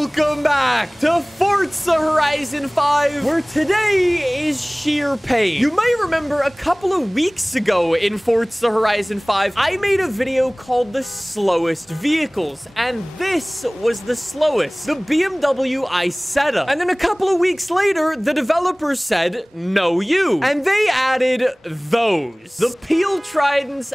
Welcome back to Forza Horizon 5, where today is sheer pain. You may remember a couple of weeks ago in Forza Horizon 5, I made a video called the slowest vehicles, and this was the slowest, the BMW Isetta. And then a couple of weeks later, the developers said, no you. And they added those, the Peel Tridents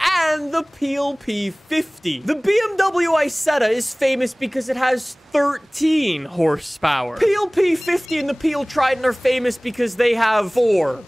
and the Peel P50. The BMW Isetta is famous because it has 13 horsepower. Peel P50 and the Peel Trident are famous because they have four.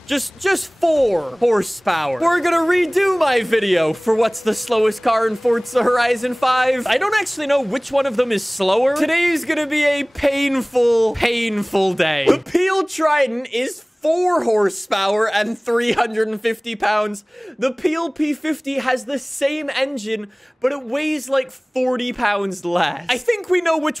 Just, just four horsepower. We're gonna redo my video for what's the slowest car in Forza Horizon 5. I don't actually know which one of them is slower. Today's gonna be a painful, painful day. The Peel Trident is 4 horsepower and 350 pounds. The Peel P50 has the same engine, but it weighs like 40 pounds less. I think we know which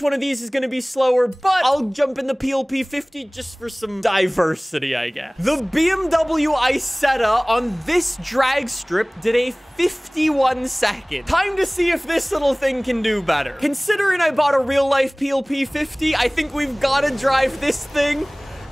one of these is going to be slower, but I'll jump in the Peel P50 just for some diversity, I guess. The BMW Isetta on this drag strip did a 51 second. Time to see if this little thing can do better. Considering I bought a real-life Peel P50, I think we've got to drive this thing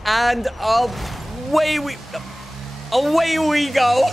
and uh, away we away we go.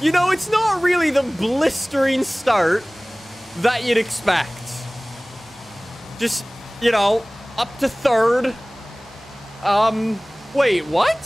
You know, it's not really the blistering start that you'd expect. Just, you know, up to third. Um, wait, what?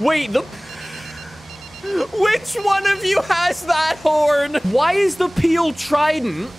Wait, the... Which one of you has that horn? Why is the Peel Trident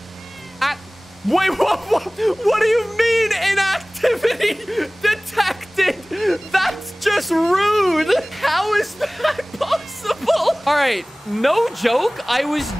at... Wait, what, what, what do you mean inactivity detected? That's just rude. How is that possible? All right, no joke. I was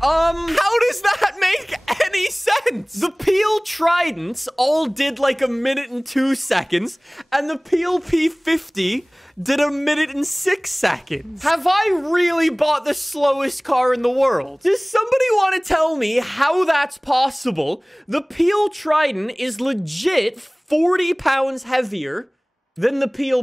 um, how does that make any sense? The Peel Tridents all did like a minute and two seconds, and the Peel P50 did a minute and six seconds. Have I really bought the slowest car in the world? Does somebody want to tell me how that's possible? The Peel Trident is legit 40 pounds heavier than the Peel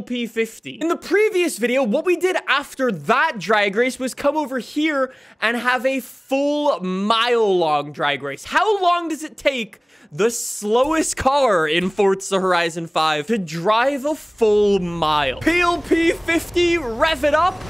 P50. In the previous video, what we did after that drag race was come over here and have a full mile-long drag race. How long does it take the slowest car in Forza Horizon 5 to drive a full mile? Peel P50, rev it up,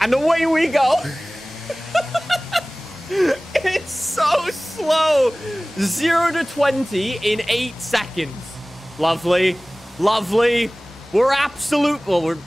and away we go. it's so slow. 0 to 20 in 8 seconds. Lovely. Lovely. We're absolute... Well, we're...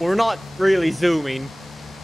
We're not really zooming.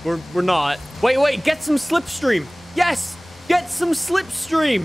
We're, we're not. Wait, wait. Get some slipstream. Yes. Get some slipstream.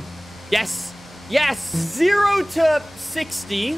Yes. Yes. 0 to 60.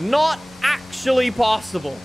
Not actually possible.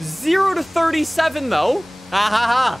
0 to 37, though. Ha ha ha.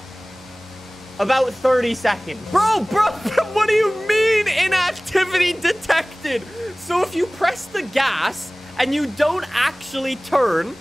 About 30 seconds. Bro, bro, what do you mean inactivity detected? So if you press the gas and you don't actually turn,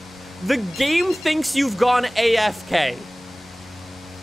the game thinks you've gone AFK.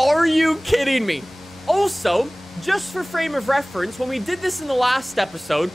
Are you kidding me? Also, just for frame of reference, when we did this in the last episode,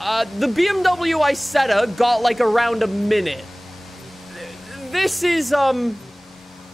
uh, the BMW Isetta got like around a minute. This is, um,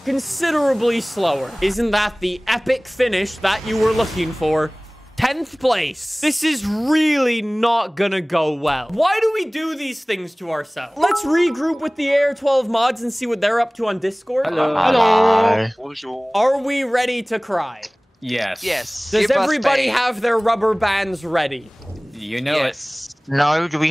considerably slower. Isn't that the epic finish that you were looking for? 10th place. This is really not gonna go well. Why do we do these things to ourselves? Let's regroup with the AR12 mods and see what they're up to on Discord. Hello. Hello. Bonjour. Are we ready to cry? Yes. Yes. Does give everybody have their rubber bands ready? You know Yes. No, do we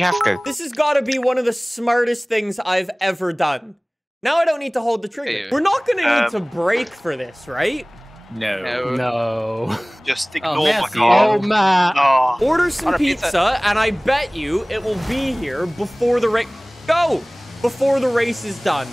have to? This has got to be one of the smartest things I've ever done. Now I don't need to hold the trigger. Ew. We're not going to need Um, to brake for this, right? No. No. No. Just Oh, ignore my Matthew. car. Oh, Matt. Oh. Order some pizza, pizza. and I bet you it will be here before the race. Go! Before the race is done.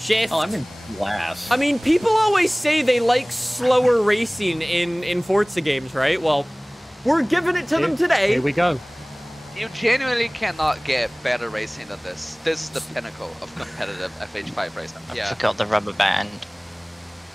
Shift. Oh, I'm in last. I mean, people always say they like slower racing in, in Forza games, right? Well, we're giving it to them today. Here we go. You genuinely cannot get better racing than this. This is the pinnacle of competitive FH5 racing. Yeah. Forgot the rubber band.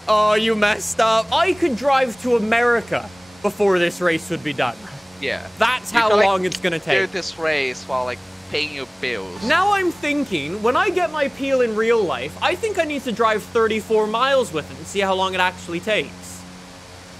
Oh, you messed up. I could drive to America before this race would be done. Yeah. That's You how can, like, long it's gonna take. Do this race while like paying your bills. Now I'm thinking, when I get my peel in real life, I think I need to drive 34 miles with it and see how long it actually takes.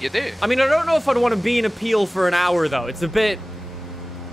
You do. I mean, I don't know if I'd want to be in a peel for an hour though. It's a bit,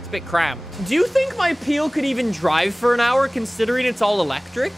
it's a bit cramped. Do you think my peel could even drive for an hour, considering it's all electric?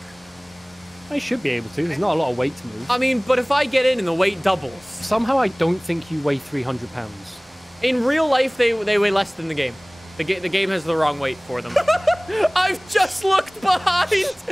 I should be able to. There's not a lot of weight to move. I mean, but if I get in and the weight doubles, Somehow I don't think you weigh 300 pounds. in real life they they weigh less than the game. The, ga- the game has the wrong weight for them. I've just looked behind.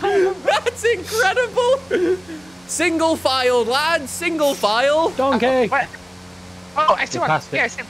That's incredible. Single file, lad. Single file. Donkey! What? Oh, I see one. Yeah, I see him.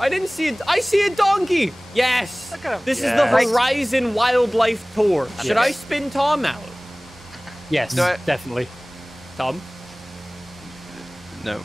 I didn't see it. I see a donkey. Yes. Look at him. This Yes. is the Horizon Wildlife Tour. Should I spin Tom out? Yes, Do it. definitely. Tom? No.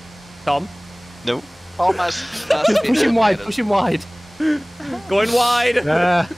Tom? No. Thomas. must be Push him wide, eliminated. push him wide. Going wide. Uh,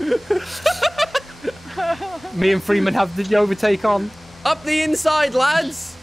me and Freeman have the overtake on. Up the inside, lads.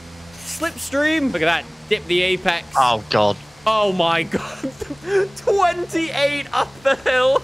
Slipstream. Look at that. Dip the apex. Oh god. Oh my god. 28 up the hill.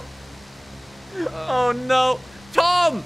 Oh no. Tom.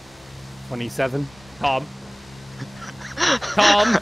27. Tom. Tom.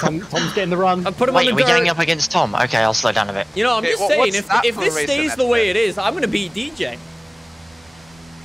Tom, Tom's getting the run. I put him Wait, on are the we getting dirt. up against Tom? Okay, I'll slow down a bit. You know, I'm Okay, just wha- saying, if, if this a race in stays the way it is, I'm going to beat DJ.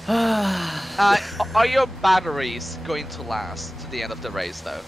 Uh, are your batteries going to last to the end of the race, though?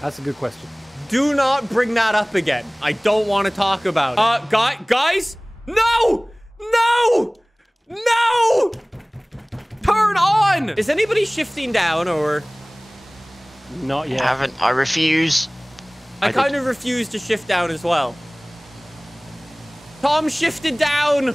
That's a good question. Do not bring that up again. I don't want to talk about it. Uh, guy, guys? No! No! No! Turn on! Is anybody shifting down or... Not yet. I haven't. I refuse. I, I kind of refuse to shift down as well. Tom shifted down!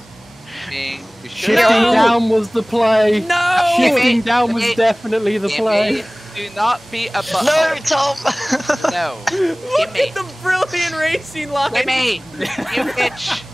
Being you should Shifting No! down was the play. No! Shifting down was definitely the play. Do not be a butt. No, Tom. No. Look Gimme. at the brilliant racing line! Gimme! You bitch!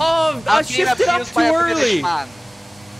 Oh, I I'm shifted up abused too a early! man.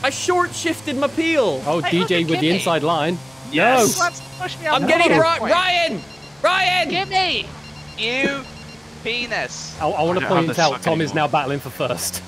I short shifted my peel. Oh, Hey, DJ at with the inside line. Yes. Let's push me I'm the getting way. Ri- Ryan! Ryan! Gimme! You penis. I, I want to point out suck Tom is now battling for first.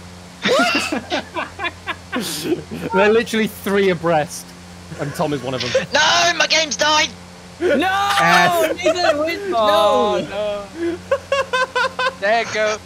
They're literally three abreast, and Tom is one of them. no, my game's died. No! F. Nathan, wait, Oh no! no. there you go.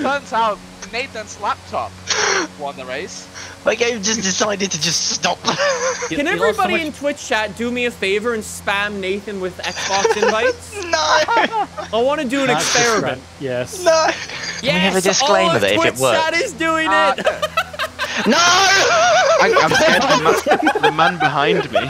Turns out Nathan's laptop won the race. My game just decided to just stop. Can You lost so everybody much- in Twitch chat do me a favor and spam Nathan with Xbox invites? no. I want to do an That's experiment. threat. Yes. No. Yes! we have a disclaimer that if it Twitch works- chat is doing Uh, it! No. I, I'm scared the man, the man behind me.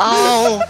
oh.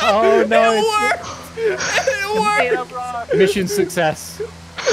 Oh it no! worked! It worked! Mission success.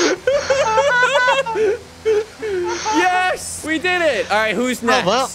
yes! We did it! Alright, who's oh, next? well.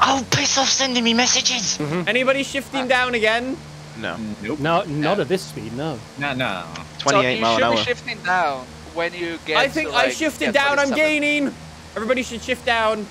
Oh, piss off sending me messages. Mm-hmm. Anybody shifting uh, down again? No. Nope. No, not at this speed. No. No, no. 28 so mile you an should hour. be shifting down when you get. I think to, I shifted down, I'm gaining! Everybody should shift down.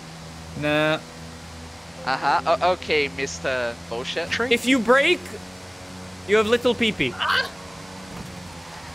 Nah. Uh huh. O- okay, Mr. Bullshit. If you break, you have little peepee.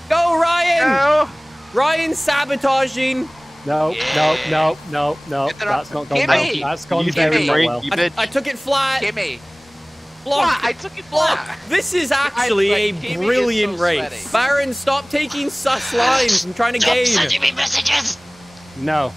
Go, Ryan! No. Ryan sabotaging. No, no, no, no, no. Get it up. That's not gone Give well. me. That's gone You very give me. not break, well. you I, bitch. I took it flat. Gimme. Block. What? I took it Block. flat. This is actually like, a Kimmy brilliant so race. sweaty. Baron, stop taking sus lines. I'm trying to Stop gain. sending me messages. No.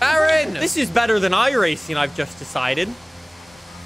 Baron, this is better than iRacing, I've just decided.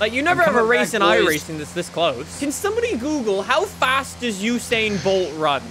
Like, you never I'm have a coming race back, in boys. iRacing that's this close. Can somebody Google how fast does Usain Bolt run?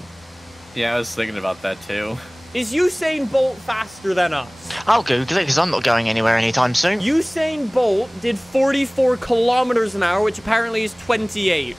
Yeah, I was thinking about that too. Is Usain Bolt faster than us? I'll Google it because I'm not going anywhere anytime soon. Usain Bolt did 44 kilometers an hour, which apparently is 28.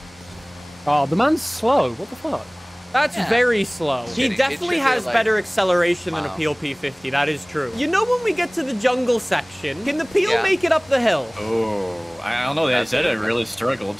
Oh, the man's slow. What the fuck? That's Yeah. very slow. He he- definitely should be has like- better acceleration than a Wow. Peel P50. That is true. You know when we get to the jungle section, can the Peel Yeah. make it up the hill? Oh, I don't know. They That's said it. it really struggled.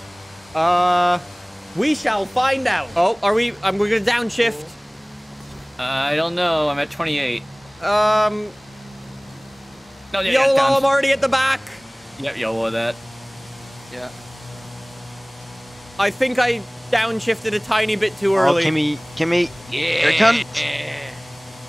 Uh, we shall find out. Oh, are we? Um, we're gonna downshift. Uh, I don't know. I'm at 28. Um, No, yeah, YOLO, down- I'm already at the back. Yep, YOLO that. Yeah. I think I downshifted a tiny bit too early. Oh, early. Kimmy, Kimmy. Here it comes.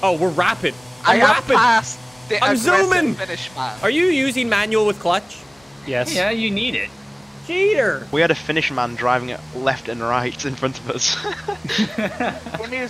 Oh, we're rapid. I I'm have rapid. passed the I'm zooming. finish man. Are you using manual with clutch? Yes. Yeah, you need it. Cheater. We had a Finnish man driving it left and right in front of us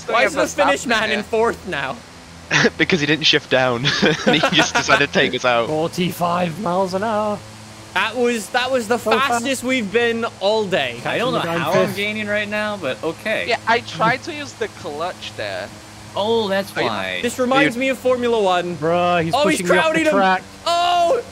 Why is the Finnish man in fourth now? because he didn't shift down and he just decided to take us out. 45 miles an hour. That was that was the fast. fastest we've been all day. I don't know how guy I'm gaining right now, but okay. Yeah, I tried to use the clutch there. Oh, that's Are you- why. This reminds me of Formula One. Bruh, he's Oh, he's pushing me off crowding the him. track. Oh,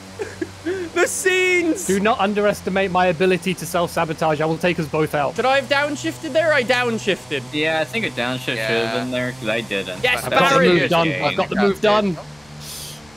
the scenes. Do not underestimate my ability to self-sabotage. I will take us both out. Should I have downshifted there? I downshifted. Yeah, I think a downshift should have been there because I didn't. Yes, I've got the move done. I've got the move done.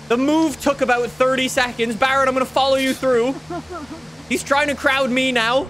The move took about 30 seconds. Barrett, I'm going to follow you through. He's trying to crowd me now.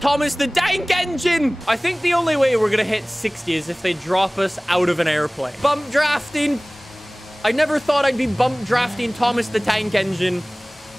Thomas, the dank engine. I think the only way we're going to hit 60 is if they drop us out of an airplane. Bump drafting. I never thought I'd be bump drafting Thomas the tank engine.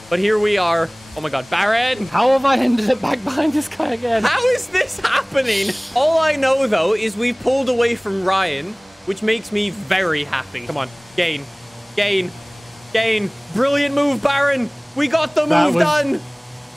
But here we are. Oh my god, Barrett. How have I ended up back behind this guy again? How is this happening? All I know, though, is we pulled away from Ryan, which makes me very happy. Come on, gain, gain, gain. Brilliant move, Baron. We got the That move was- done.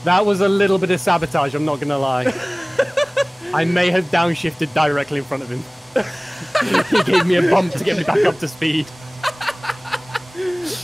That was a little bit of sabotage, I'm not gonna lie. I may have downshifted directly in front of him. he gave me a bump to get me back up to speed.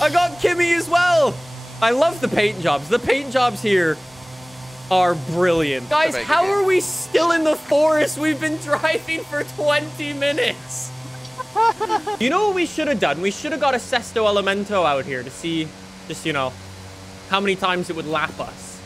I got Kimmy as well. I love the paint jobs. The paint jobs here are brilliant. Guys, how are we still in the forest? We've been driving for 20 minutes. You know what we should have done? We should have got a Sesto Elemento out here to see, just, you know, how many times it would lap us.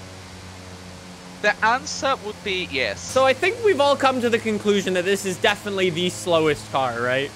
The answer would be yes. So I think we've all come to the conclusion that this is definitely the slowest car, right?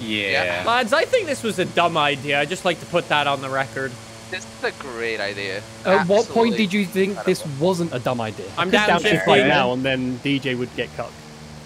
Yeah. Lads, I think this was a dumb idea. I'd just like to put that on the record. this is a great idea. At what point did you think this wasn't a dumb idea? I'm I could down downshift shifting. right now and then DJ would get cut.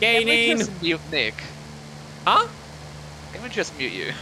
Can we Gaining. just mute Nick? Huh? Can we just mute you?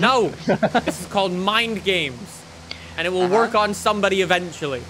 No. this is called mind games. And it will Uh-huh. work on somebody eventually.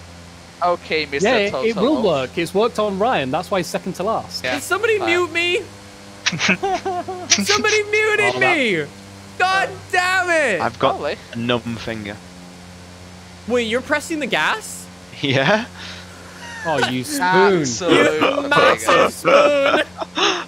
Okay, Mr. Yeah, it, it will work. It's worked on Ryan. That's why he's second to last. Yeah. Did somebody fine. mute me? somebody muted Oh, me! God damn it! I've got Probably. a numb finger. Wait, you're pressing the gas? Yeah? Oh, you spoon. Absolute You massive spoon!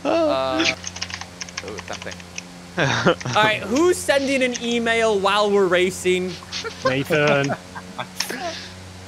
Uh, oh, something. Alright, who's sending an email while we're racing? Nathan.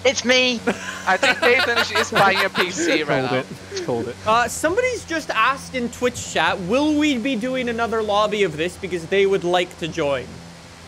It's me. I think Nathan is buying a PC right called now. it. Called it. Uh, somebody's just asked in Twitch chat, will we be doing another lobby of this because they would like to join?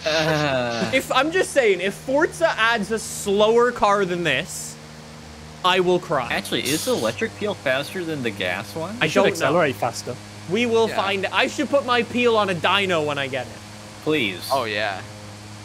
Uh, If I'm just saying, if Forza adds a slower car than this, I will cry. actually, is the electric peel faster than the gas one? I should don't know. accelerate faster. We will Yeah. find. I should put my peel on a dino when I get it. Please. Oh yeah.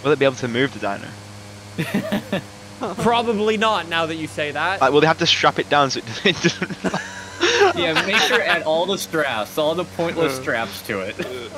Will it be able to move the dino? Probably not. Now that you say that. Like, will they have to strap it down so it doesn't... yeah, make sure add all the straps, all the pointless straps to it.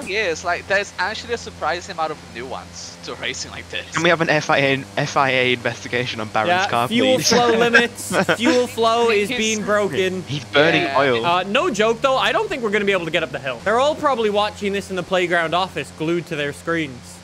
Yes, like there's actually a surprising amount of new ones to racing like this. Can we have an FIA, FIA investigation on Baron's yeah, car, fuel please? flow limits. Fuel flow is He's- being broken. He's burning Yeah. oil. Uh, no joke though. I don't think we're gonna be able to get up the hill. They're all probably watching this in the Playground office, glued to their screens.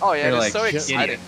oh yeah, They're it's like, so "Idiots." exciting.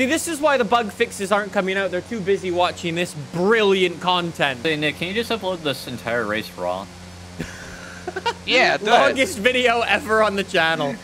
See, this is why the bug fixes aren't coming out. They're too busy watching this brilliant content. Hey Nick, can you just upload this entire race raw? Yeah, do it. Longest video ever on the channel.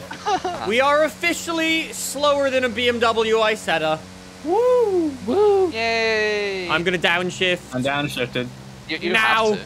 we are officially slower than a BMW Isetta. Woo! Woo! Yay! I'm gonna downshift. I'm downshifted. you, you now. Have to.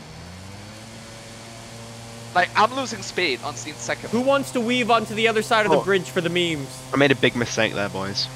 Like I'm losing speed on scene second. Who wants to weave onto the other side of the Oh. bridge for the memes? I made a big mistake there, boys.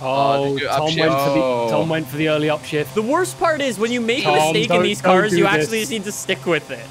Oh, uh, did Tom went for the Oh. Tom went for the early upshift. The worst part is when you make a mistake in these cars, you this. actually just need to stick with it.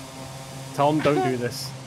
Tom, don't do this.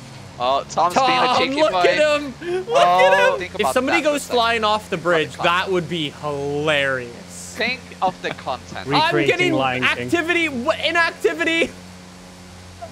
Oh, Tom's being a Tom, cheeky look boy. at him! Look Oh, at him! If somebody that for a goes second. flying off the bridge, content. that would be hilarious. Think of the content. I'm getting Lion activity, w- inactivity.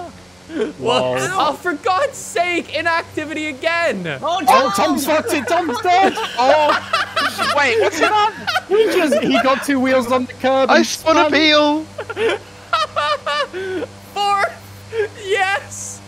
Lol. oh, for God's sake, inactivity again. Oh, oh Tom's fucked it. Tom's dead. Oh, Wait, what's it on? he just he got two wheels on the curb. I spun a spun. peel! Four. Yes.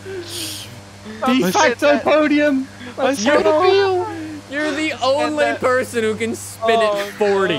De oh, facto podium. I Let's spun a go. peel! You're the only person who can spin it 40.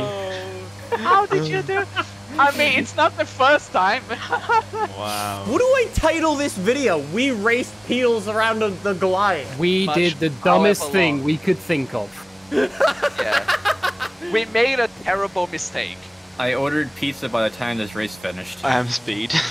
How did you do? I mean, it's not the first time. Wow. What do I title this video? We raced Peels around the, the Goliath. We Much did the dumbest thing long. we could think of. yeah. We made a terrible mistake. I ordered pizza by the time this race finished. I am speed.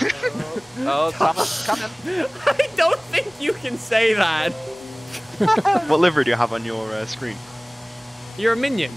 Oh, Thomas, come in. I don't think you can say that. what livery do you have on your uh, screen? You're a minion.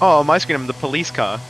Oh, on my screen I'm the police car.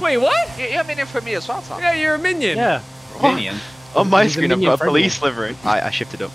Wait, what? You- You're a minion for me as well, Tom. Yeah, you're a minion. Yeah. Minion. On my He's screen I've got a for police livery. I, I shifted up.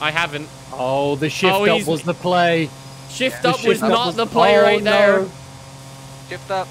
I haven't. Oh, the shift Oh, up was the play. Shift The up was up not was- the play Oh, right no. There. Shift up.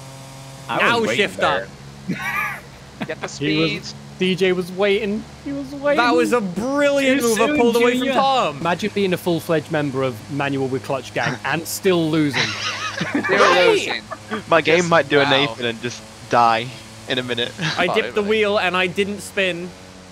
I Now shift there. up. Get the He speed. DJ was waiting. He was waiting. That was a brilliant Too move. I soon, pulled away from Tom. Imagine being a full-fledged member of Manual with Clutch Gang and still losing. They're losing. My game Just- might do a wow. Nathan and just die in a minute. I dipped the wheel and I didn't spin.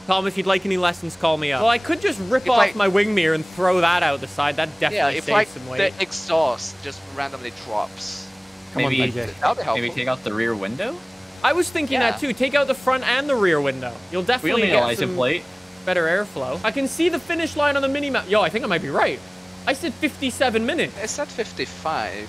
Tom, if you'd like any lessons, call me up. Well, I could just rip If off I- my wing mirror and throw that out the side. That Yeah, definitely if saves like some weight. the exhaust just randomly drops. Come Maybe- on, DJ. That'll be helpful. Maybe take out the rear window? I was thinking Yeah. that too. Take out the front and the rear window. You'll We don't definitely need a get license some plate. better airflow. I can see the finish line on the mini map. Yo, I think I might be right. I said 57 minutes. It's at 55.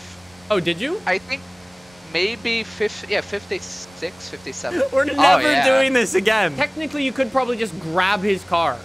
Oh, did you? I think maybe 50, yeah, 56, 57. We're oh, never Oh, yeah. doing this again. Technically, you could probably just grab his car.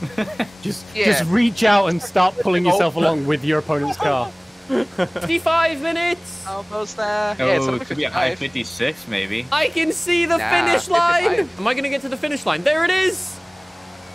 Just, Yeah. just reach out and start pulling oh. yourself along with your opponent's car. 55 minutes. Almost there. yeah, it's Oh, it could be a high 56 maybe. I can see the Nah, finish line. 55. Am I gonna get to the finish line? There it is.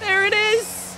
There it is.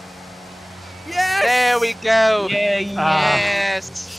Yes. There we go. Yay! Ah. Yes.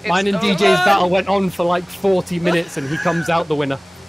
It's Mine and over. DJ's battle went on for like 40 minutes and he comes out the winner.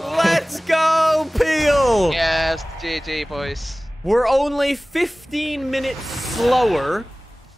Let's go, Peel. Yes, GG, boys. We're only 15 minutes slower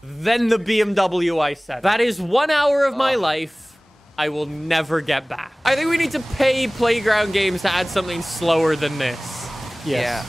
than the BMW Isetta. That is one hour of my life I will never get back. I think we need to pay Playground Games to add something slower than this. Yes.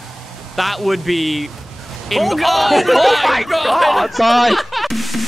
That would be... Oh, In- oh, my God! Bye.